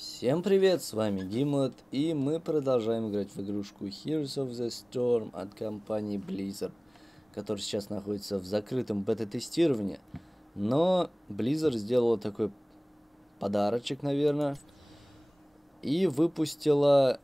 Всем привет, с вами Гимот, и мы продолжаем играть в игрушку Heroes of the Storm от компании Blizzard, которая сейчас находится в закрытом бета-тестировании. Но Blizzard сделала такой подарочек, наверное, и выпустила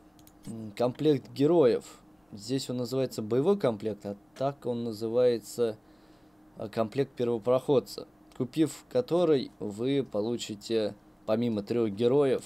комплект героев. Здесь он называется боевой комплект, а так он называется а, комплект первопроходца, купив который вы получите помимо трех героев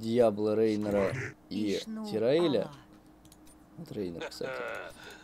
Диабло, Рейнера и Тираэля, вот Рейнер, кстати,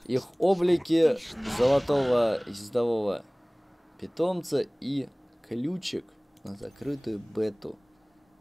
их облики золотого ездового питомца и ключик на закрытую бету.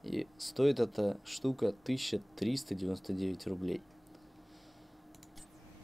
И стоит эта штука 1399 рублей.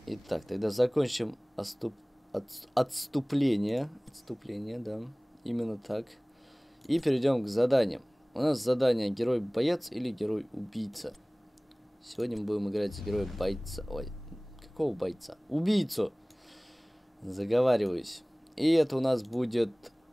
Итак, тогда закончим отступ... от... отступление. Отступление, да. Именно так. И перейдем к заданиям. У нас задание герой-боец или герой-убийца. Сегодня мы будем играть за героя-бойца. Ой, какого бойца? Убийцу! Заговариваюсь. И это у нас будет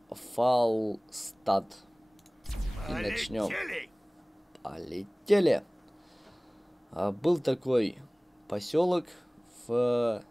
Фалстад. И начнем. Полетели! А, был такой поселок в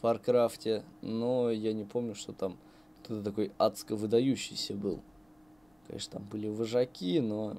Варкрафте, но я не помню, что там кто-то такой адско выдающийся был. Конечно, там были вожаки, но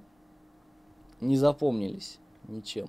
не запомнились ничем.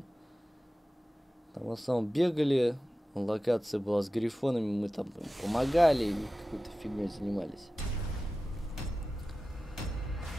Там в основном бегали, локация была с грифонами, мы там помогали и какой-то фигней занимались.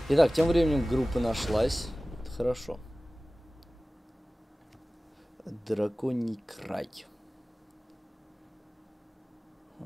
Итак, тем временем группа нашлась. Это хорошо. Драконий край.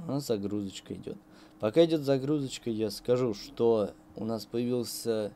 А, загрузочка идет. Пока идет загрузочка, я скажу, что у нас появился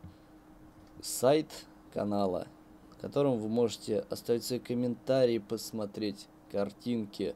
сайт канала, в котором вы можете оставить свои комментарии, посмотреть картинки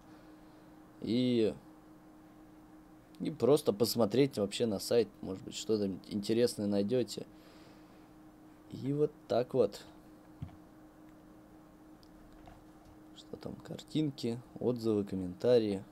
и, и просто посмотреть вообще на сайт, может быть что-то интересное найдете. И вот так вот. Что там, картинки, отзывы, комментарии.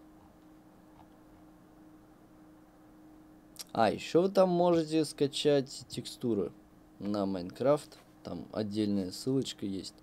А, еще вы там можете скачать текстуры на Майнкрафт. Там отдельная ссылочка есть.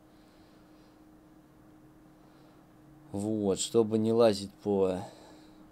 Вот, чтобы не лазить по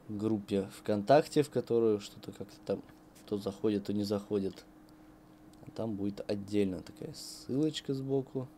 группе ВКонтакте, в которую что-то как-то там то заходит, то не заходит. Там будет отдельно такая ссылочка сбоку.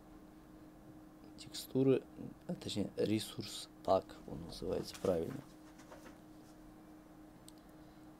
Текстуры, а точнее ресурс пак он называется правильно.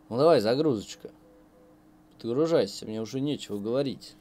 Ну давай, загрузочка. Подгружайся, мне уже нечего говорить.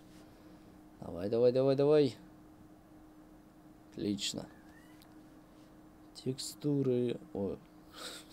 Давай, давай, давай, давай. Отлично. Текстуры. О.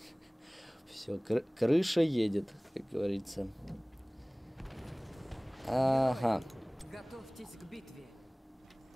Все, кры крыша едет, как говорится. Ага. Готовьтесь к битве.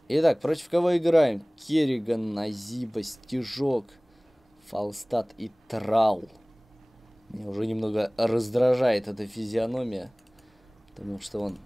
Итак, против кого играем? Керриган, Назиба, Стежок, Фалстад и Трал. Меня уже немного раздражает эта физиономия. Потому что он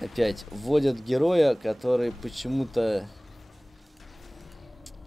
опять вводит героя, который почему-то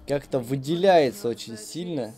как-то выделяется очень сильно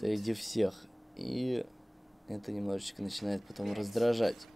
среди всех. И это немножечко начинает потом раздражать.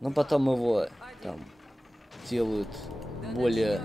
Но потом его там делают более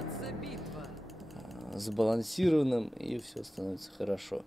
а, сбалансированным, и все становится хорошо.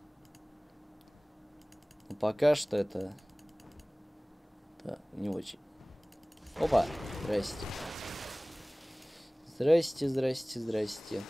Но пока что это да, не очень. Опа, здрасте. Здрасте, здрасте, здрасте.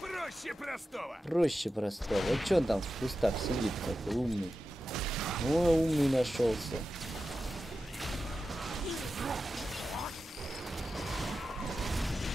Проще простого. Проще простого. Вот что он там в кустах сидит такой умный? О, умный нашелся.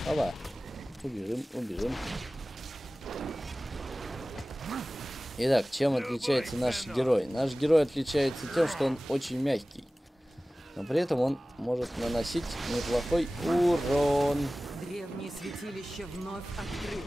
Опа. Убежим, убежим. Итак, чем отличается наш герой? Наш герой отличается тем, что он очень мягкий. Но при этом он может наносить неплохой урон. Древние святилища вновь открыты.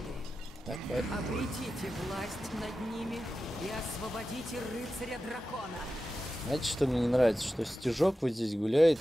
Так, Обретите власть над ними и освободите рыцаря дракона. Знаете, что мне не нравится? Что стежок вот здесь гуляет.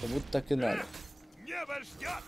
Как будто так и надо. Небо ждет!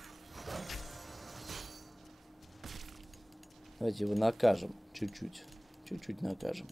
Давайте его накажем. Чуть-чуть. Чуть-чуть накажем.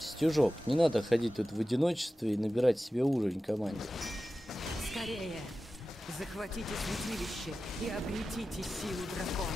Стежок. Не надо ходить тут в одиночестве и набирать себе уровень команде. Скорее! Захватите святилище и обретите силу дракона.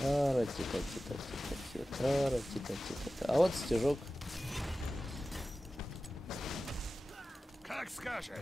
Та-та-та-та-там, та-та-та-та-там. Тара-ти-та-ти-та-ти-та-ти, тара-ти-та-ти-та-та. А вот стежок. Как скажешь.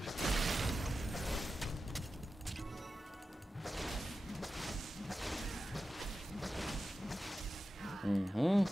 Мгм.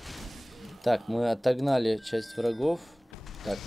Так, мы отогнали часть врагов. Так.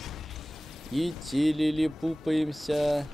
И телелепупаемся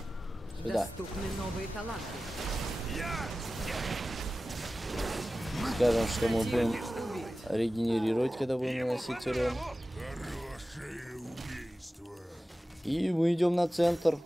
сюда. Доступны новые таланты. Скажем, что мы будем регенерировать, когда будем наносить урон. И мы идем на центр,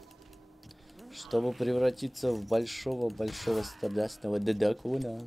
чтобы превратиться в большого-большого страдастного дедакуна,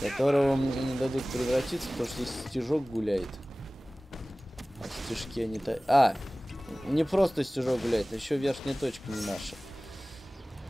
которого мне не дадут превратиться, потому что здесь стежок гуляет. А стежки они то... А! Не просто стежок гуляет, еще верхняя точка не наша.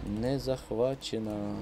Не захвачена.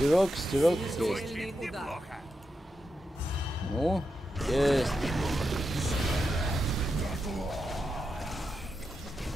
Удар. Неплохо. Ну, есть.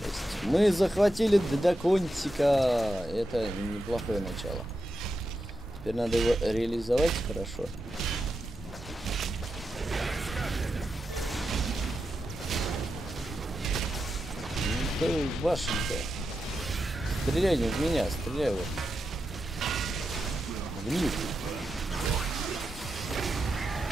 То есть мы захватили Дедаконтика. Это неплохое начало. Теперь надо его реализовать хорошо. Ну, ты Вашенька. Стреляй не в меня, стреляй вот. Них.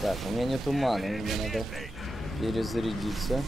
Так, у меня нет маны, мне надо перезарядиться.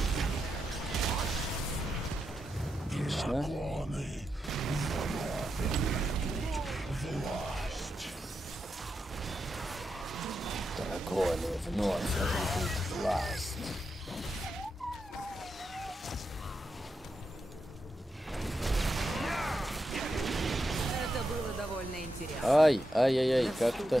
Довольно интересно. Ай, ай-яй-яй, как-то...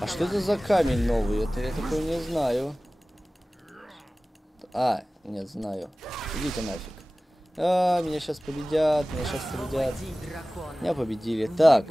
А что это за камень новый? Это я такой не знаю. А, нет, знаю. Идите нафиг. А, меня сейчас победят, меня сейчас победят. Меня победили. Так,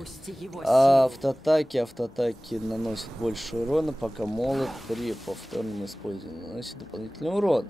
а, автоатаки, автоатаки наносят больше урона, пока молот при повторном использовании наносит дополнительный урон.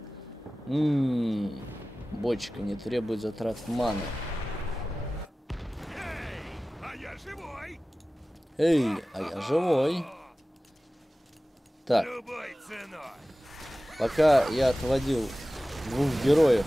Ммм, бочка не требует затрат маны. Эй, а я живой. Так. Пока я отводил двух героев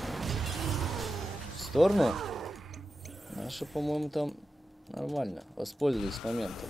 в сторону, наши, по-моему, там нормально воспользовались моментом.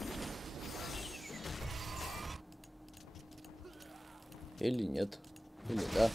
Или нет. Или да.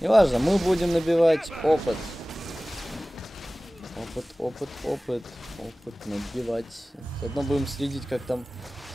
Неважно, мы будем набивать опыт. Опыт, опыт, опыт. Опыт набивать. Заодно будем следить, как там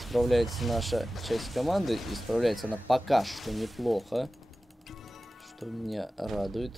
справляется наша часть команды. И справляется она пока что неплохо. Что меня радует.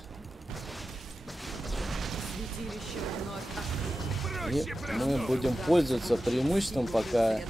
И мы будем пользоваться преимуществом, пока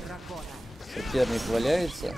соперник валяется.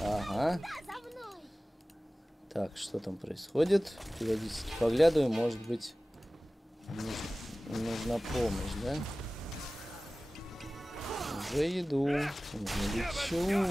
Ага. Так, что там происходит? Периодически поглядываю, может быть, нужна помощь, да? Уже иду, уже лечу.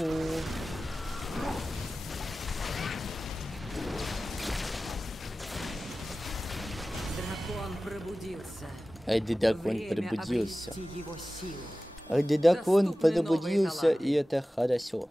Дракон пробудился. Ай, дедак, он Время пробудился. обрести его силу. Ай, дедак, он Доступны новые пробудился, и это хорошо.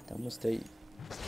Потому что...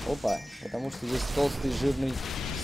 Опа, потому что здесь толстый жирный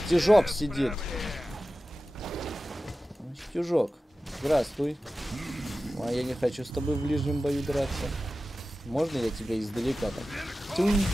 стежок сидит. Стежок, здравствуй. А я не хочу с тобой в ближнем бою драться. Можно я тебя издалека так? Тюнь.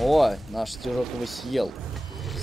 О, наш стежок его съел.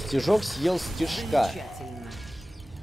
Стежок съел стежка.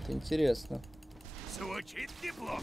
Это интересно. Звучит неплохо.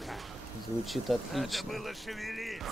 Звучит Надо отлично. было шевелиться.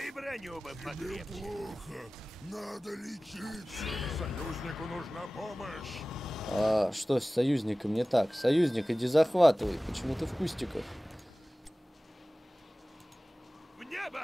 Да и броню бы покрепче. Надо лечиться. Союзнику нужна помощь. А что с союзником не так? Союзник, иди захватывай. Почему ты в кустиках? небо!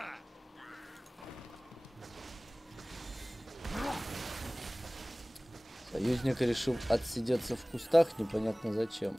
Союзник решил отсидеться в кустах, непонятно зачем.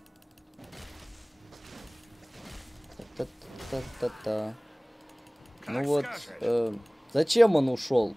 Та-та-та-та-та. Ну вот, э, зачем он ушел?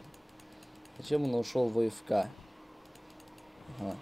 Зачем он ушел в АФК? Ага.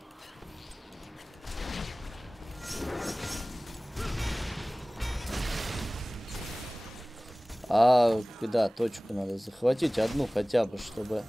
А, да, точку надо захватить, одну хотя бы, чтобы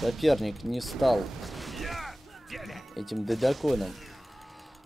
соперник не стал этим дедаконом.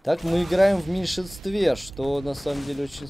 Так мы играем в меньшинстве, что на самом деле очень,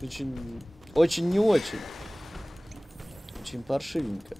очень, очень не очень. Очень паршивенько.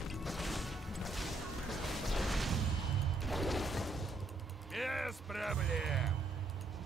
Без проблем!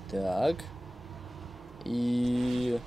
Так. И...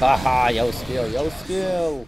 Ха-ха, я успел, я успел.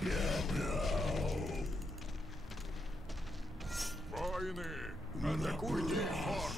Воины, атакуйте их форт.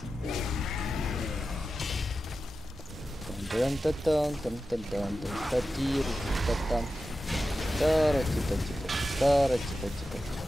Тара типа типа тара типа типа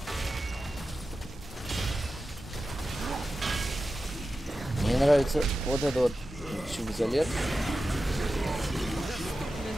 Мне нравится вот это вот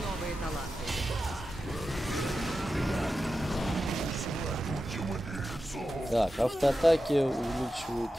новые таланты. Так, автоатаки увеличивают.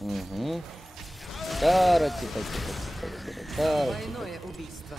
Угу. Тара типа типа типа типа тара Двойное убийство.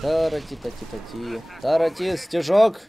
тара типа типа ти. Тара ти стежок?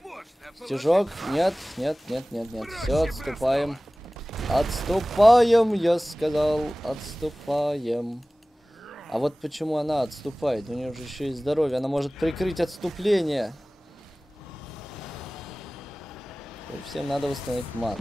Стежок? Нет нет нет нет нет. Все отступаем. Отступаем я сказал отступаем. А вот почему она отступает? У нее же еще и здоровье. Она может прикрыть отступление. Всем надо восстановить ману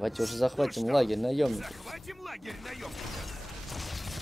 давайте уже захватим лагерь наемников. Захватим лагерь наемников!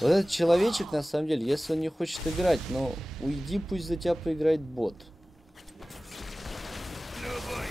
Вот этот человечек, на самом деле, если он не хочет играть, ну, уйди, пусть за тебя поиграет бот. Ценой!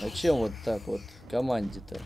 Зачем вот так вот команде-то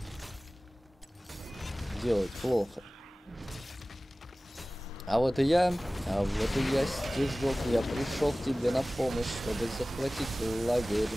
делать плохо? А вот и я, а вот и я, Стежок, я пришел к тебе на помощь, чтобы захватить лагерь.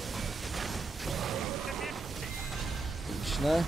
Отлично.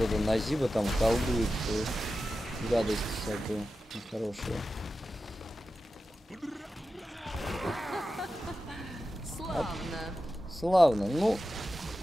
Кто-то на Зиба там колдует э, гадость всякую нехорошую. Славно. Славно, ну,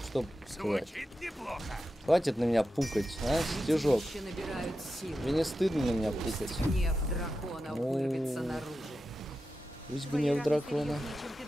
что сказать. Звучит неплохо! Хватит на меня пукать, а, стежок. Тебе не стыдно на меня пукать? Гнев дракона Ну. вырвется наружу. Пусть гнев дракона.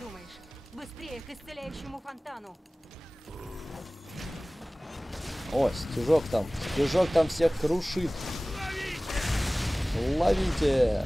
думаешь. Быстрее к исцеляющему фонтану. О, стежок там. Стежок там всех крушит. Ловите!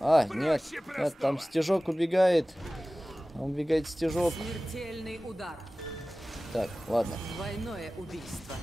А, нет, нет, там стежок убегает. Убегает стежок. Смертельный удар. Так, ладно. Двойное убийство.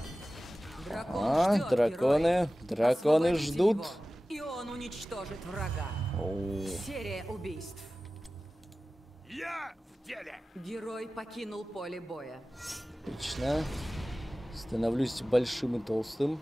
Дракон А, ждет драконы, героя. драконы ждут. его, и он уничтожит врага. О, Серия убийств. Я в деле! Герой покинул поле боя. отлично. Становлюсь большим и толстым.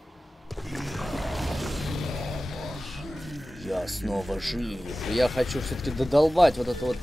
Я снова жив. Я хочу все-таки додолбать вот эту вот,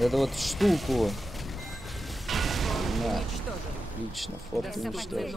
эту вот штуку. На, отлично, форт уничтожен.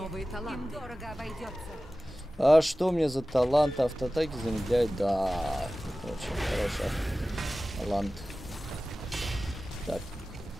А что мне за талант автоатаки замедляет? Да, очень хороший талант. Так,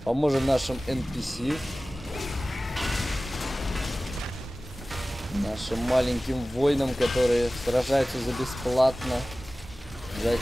поможем нашим NPC. Нашим маленьким воинам, которые сражаются за бесплатно. За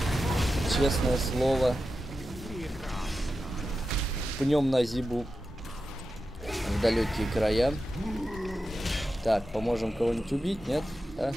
честное слово. Пнем на зибу в далекие края. Так, поможем кого-нибудь убить, нет? Да?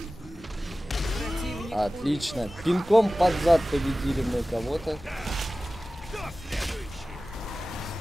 Отлично. Пинком под зад победили мы кого-то.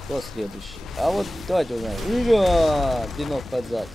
Кто следующий? А вот давайте узнаем. Ура! Пинок под зад.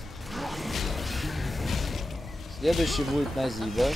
Следующий будет Назиба.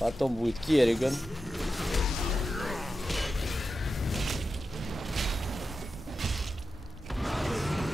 Потом будет Керриган.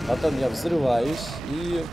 Потом я взрываюсь и...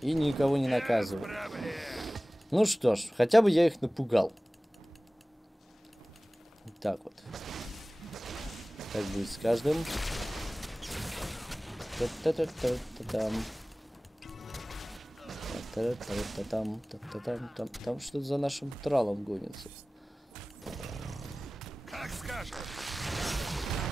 И никого не наказываю. Ну что ж, хотя бы я их напугал. Так вот. Так будет с каждым. Та-та-та-та-та-там. Та-та-та-та-там. Та-та-там. Там, там что-то за нашим тралом гонится. Как скажешь.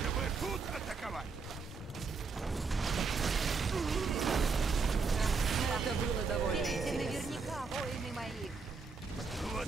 Чтобы тут атаковать. Это было довольно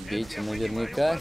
Бейте наверняка,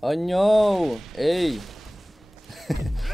О, no! Эй!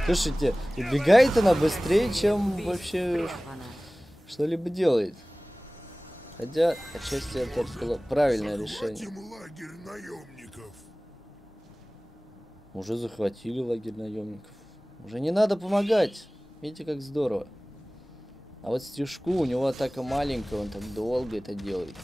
Слушайте, убегает она быстрее, чем вообще что-либо делает. Хотя, отчасти это было правильное решение. Уже захватили лагерь наемников. Уже не надо помогать. Видите, как здорово. А вот стежку, у него атака маленькая, он так долго это делает.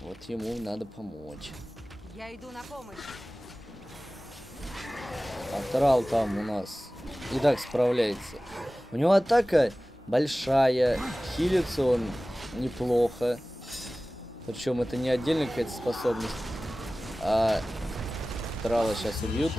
Вот ему надо помочь. Я иду на помощь. Авторал там у нас и так справляется. У него атака большая, хилится он неплохо. Причем это не отдельная какая-то способность, а Трала сейчас убьют.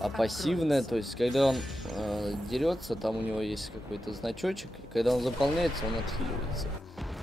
А пассивная, то есть когда он э, дерется, там у него есть какой-то значочек, и когда он заполняется, он отхиливается.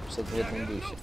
Что-то в этом духе.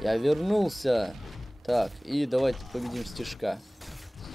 Я вернулся. Так, и давайте победим стежка.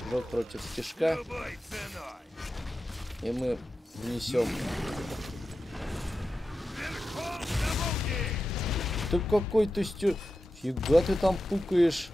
Стежок против ценой. И мы внесем. Ты какой ты стеж... Фига ты там пукаешь.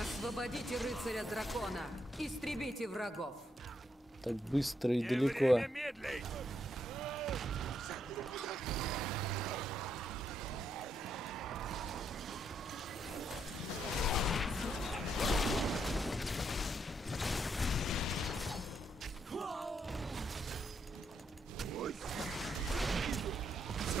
Освободите рыцаря дракона. Истребите врагов. Так быстро и далеко.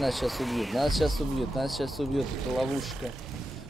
Нас сейчас убьют, нас сейчас убьют, нас сейчас убьют. Это ловушка.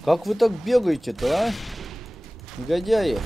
Как вы так бегаете-то, а? Негодяи.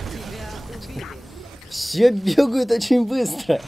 Все бегают очень быстро.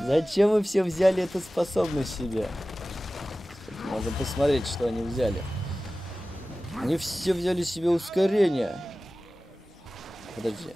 Зачем вы все взяли эту способность себе? Можно посмотреть, что они взяли. Они все взяли себе ускорение. Подожди.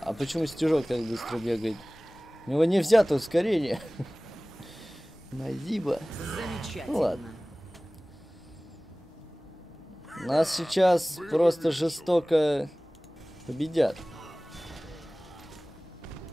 А почему стежок так быстро бегает? У него не взято ускорение. Назиба. Ну ладно. Нас сейчас просто жестоко победят.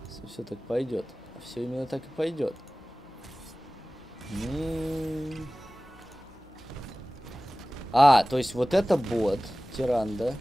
Если все так пойдет. Все именно так и пойдет. А, то есть вот это бот. Тиран, да?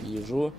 Вижу.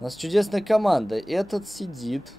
У нас чудесная команда. Этот сидит.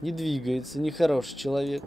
Не двигается. Нехороший человек.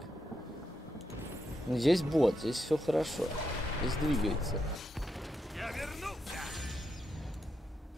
Ну, Здесь бот, здесь все хорошо. Двигается. Я вернулся.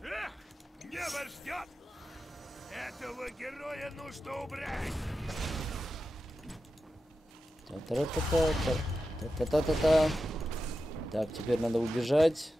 Эх, небо ждет. Этого героя нужно убрать. Та-та-та-та-та. Та-та-та-та-та. Так, теперь надо убежать.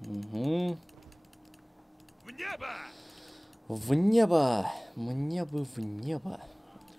Угу. В небо. В небо! Мне бы в небо.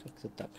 Как-то так.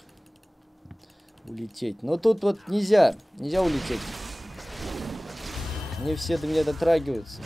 Улететь. Но тут вот нельзя. Нельзя улететь. Они все до меня дотрагиваются.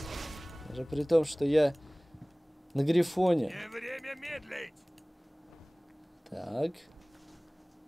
Даже при том, что я на грифоне. Не время медлить. Так.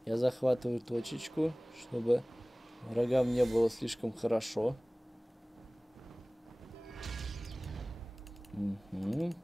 Я захватываю точечку, чтобы врагам не было слишком хорошо. Угу.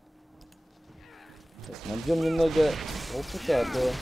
Так, набьем немного опыта, а то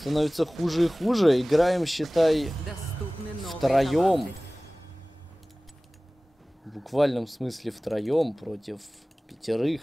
становится хуже и хуже. Играем, считай, Втроем. в буквальном смысле втроем против пятерых.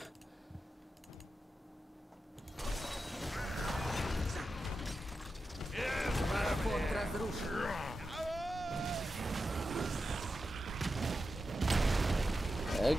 Так.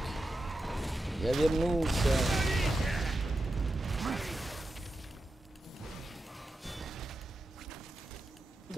Я вернулся.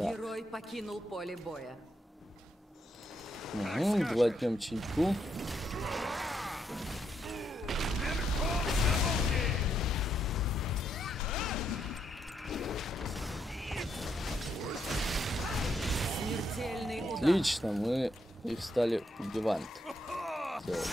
Так. Герой покинул поле боя. Угу, глотнем чайку. Отлично, мы их стали убивать. Делать.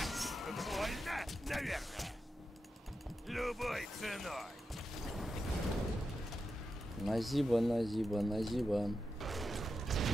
Любой ценой. Назиба, назиба, назиба.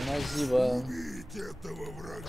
Назиба. Убить этого врага.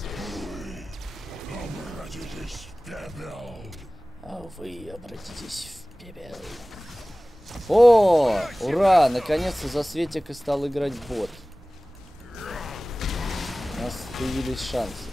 Обратитесь в пепел. А вы обратитесь в пепел. О, ура! Наконец-то за Светик и стал играть бот. У нас появились шансы.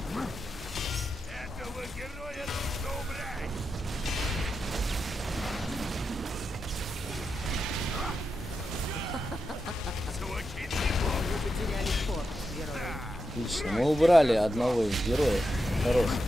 Отлично, мы убрали одного из героев. Хороших.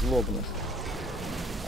Злобных.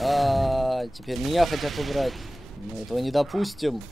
А, теперь меня хотят убрать. Мы этого не допустим.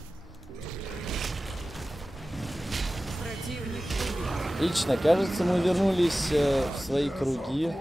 Отлично, кажется, мы вернулись э, в свои круги.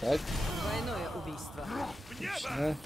Так, Двойное убийство. отлично.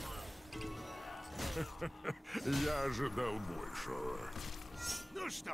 Я ожидал большего. Ну что,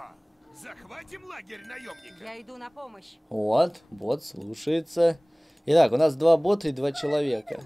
захватим лагерь наемников? Я иду на помощь. Вот, бот слушается. Итак, у нас два бота и два человека.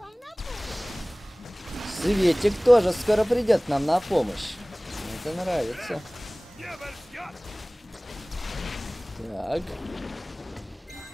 Светик тоже скоро придет нам на помощь. Это нравится. Так.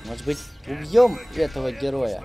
Может быть, убьем этого героя?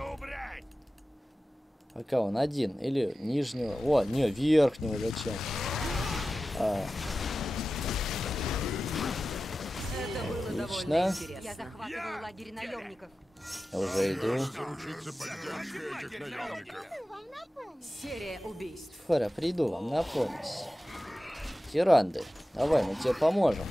Он один. Или нижнего. О, не, верхнего зачем? А, Это было довольно Отлично. Я интересно. захватываю лагерь наемников. я уже иду. Серия убийств. Скоро приду вам на помощь. Тиранды, давай, мы тебе поможем.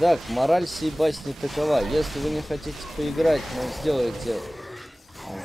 Итак, мораль сей басни такова. Если вы не хотите поиграть, но сделайте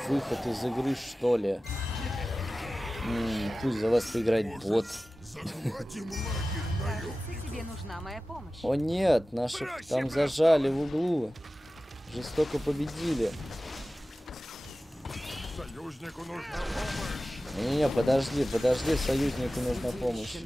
выход из игры, что ли. М, пусть за вас поиграет бот. О нет, наших там зажали в углу. Жестоко победили. Союзнику нужна помощь. Не-не, подожди, подожди, союзнику нужна помощь.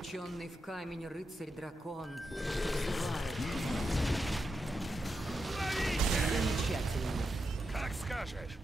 Заключенный в камень рыцарь-дракон. Замечательно. Как скажешь.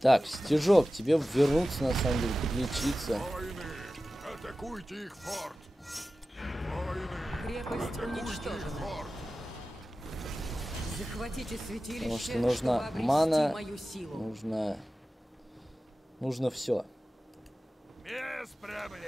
Так, Стежок, тебе вернуться, на самом деле, подлечиться. Воины, атакуйте их форт. Воины, Крепость атакуйте их уничтожена. форт. Захватите святилище, Потому что нужна мана. мою силу. Нужно... Нужно все. Без проблем.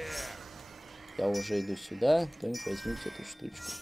Я уже иду сюда. Кто-нибудь возьмите эту штучку.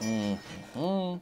Мгм.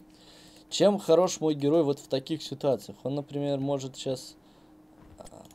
Чем хорош мой герой вот в таких ситуациях? Он, например, может сейчас...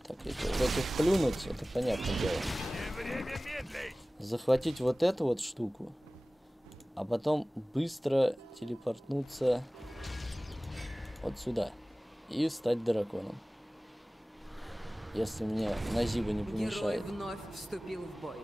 Так, эти, вот этих плюнуть, это понятное дело. Захватить вот эту вот штуку, а потом быстро телепортнуться вот сюда и стать драконом. Если мне Назиба не Герой помешает. вновь вступил в бой.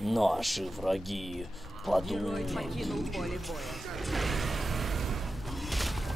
Наши враги Герой падут. покинул поле боя.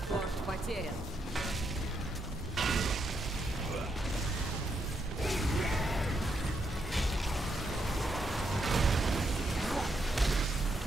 Форт потерян.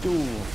Неплохо.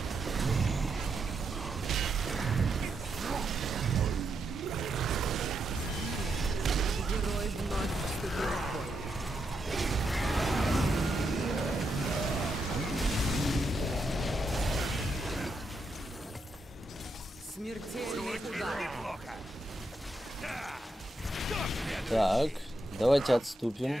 Так, давайте отступим.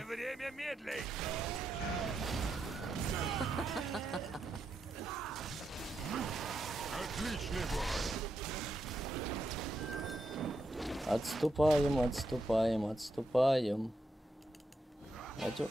Отступаем, отступаем, отступаем. Атё.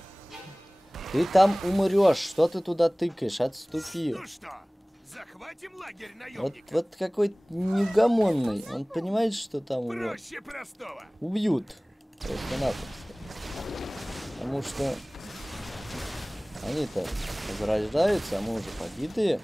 Ты там умрешь, что ты туда тыкаешь? Отступи. Ну что, захватим лагерь Вот, вот какой неугомонный. Он понимает, что там его убьют. Просто-напросто. Потому что Они-то возрождаются, а мы уже побитые.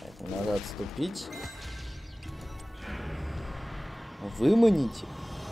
Поэтому надо отступить. Выманить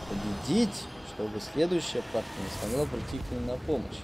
победить, чтобы следующая партия не смогла прийти к ним на помощь.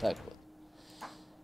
Так вот.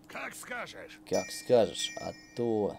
Как скажешь. Как скажешь, а то...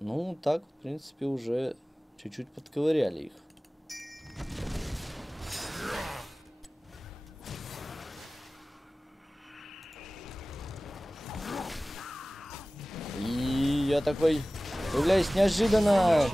Ну, так, в принципе, уже чуть-чуть подковыряли их. И я такой появляюсь неожиданно.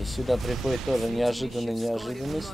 И сюда приходит тоже неожиданная неожиданность.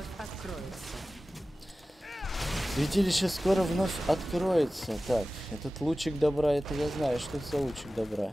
Святилище скоро вновь откроется. Так, этот лучик добра, это я знаю, что это за лучик добра.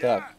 Так.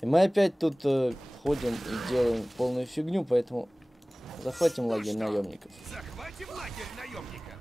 И мы опять тут э, ходим и делаем полную фигню, поэтому захватим лагерь наемников. Захватим лагерь наемников.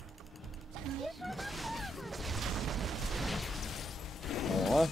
О,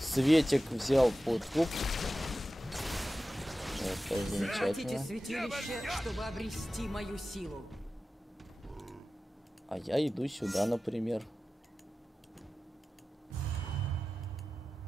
Светик взял подкуп. Это замечательно. святилище, чтобы обрести мою силу. А я иду сюда, например.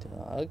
Так.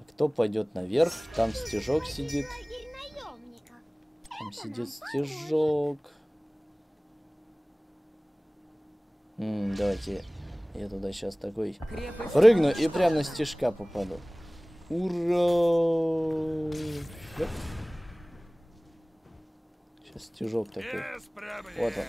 А кто пойдет наверх? Там стежок сидит. Там сидит стежок. М, давайте я туда сейчас такой прыгну и прямо на стежка попаду. Ура! Сейчас стежок такой. Вот он.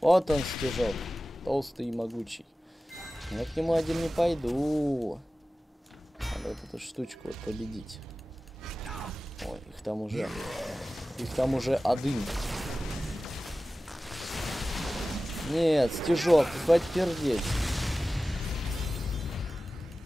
Вот он стежок. Толстый и могучий. Я к нему один не пойду. Надо вот эту штучку вот победить. Ой, их там уже. Их там уже один. Нет, стежок, хватит пердеть.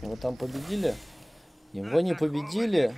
Его там победили? Его не победили?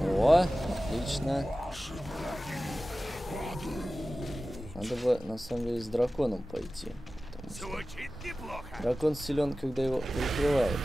О, отлично. Надо бы, на самом деле, с драконом пойти. дракон силен, когда его прикрывает.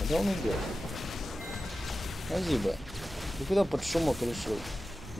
Куда он идет? Азиба, ты куда под шумок решил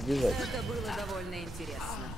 бежать? Это было довольно интересно.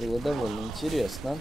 Было довольно интересно.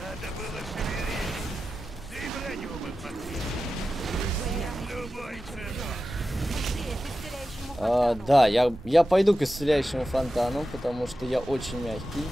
А, да, я, я пойду к исцеляющему фонтану, потому что я очень мягкий.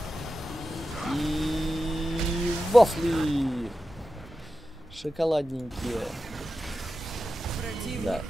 И вафли! Шоколадненькие. Да.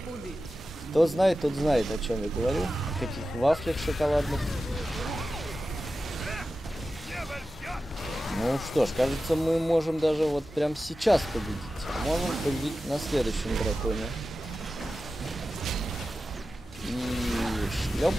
Кто знает, тот знает, о чем я говорю. О каких вафлях шоколадных. Ну что ж, кажется, мы можем даже вот прям сейчас победить. Можем победить на следующем драконе. И шлеп.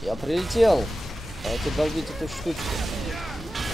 Я прилетел. Давайте долбить эту штучку.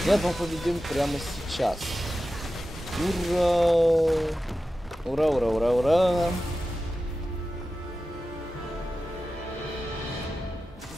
Нет, мы победим прямо сейчас. Ура! Ура, ура, ура, ура!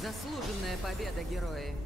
Заслуженная победа, герои.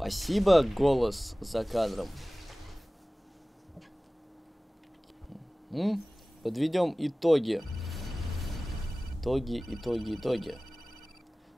Спасибо, голос за кадром. Подведем итоги. Итоги, итоги, итоги.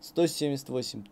178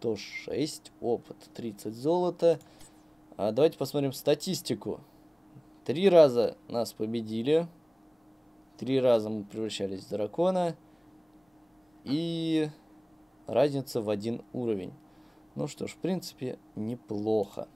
106, опыт 30 золота. А давайте посмотрим статистику. Три раза нас победили. Три раза мы превращались в дракона. И разница в один уровень. Ну что ж, в принципе, неплохо.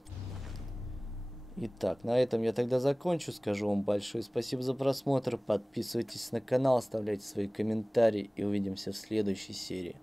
Итак, на этом я тогда закончу. Скажу вам большое спасибо за просмотр. Подписывайтесь на канал, оставляйте свои комментарии и увидимся в следующей серии.